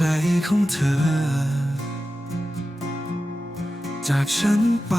ใจของเธอ จากฉันไป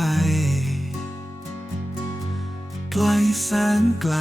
ไกลแสนไกล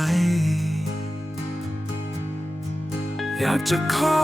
อยากจะขอ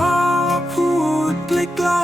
พูดใกล้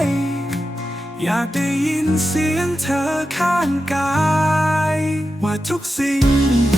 ๆอยากได้ยินเสียงเธอข้างกาย ว่าทุกสิ่ง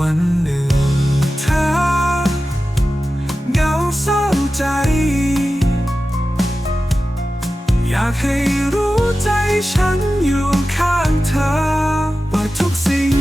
วันหนึ่งเธอเหงาเศร้าใจ อยากให้รู้ใจฉันอยู่ข้างเธอว่าทุกสิ่ง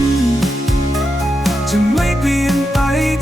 จะไม่เปลี่ยนไป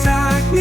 จากนี้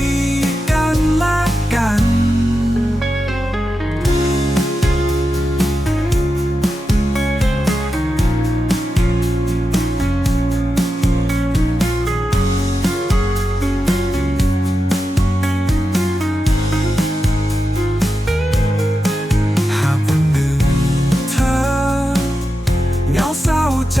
ใจ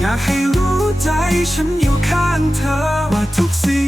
อยากให้รู้ใจฉันอยู่ข้างเธอว่าทุกสิ่ง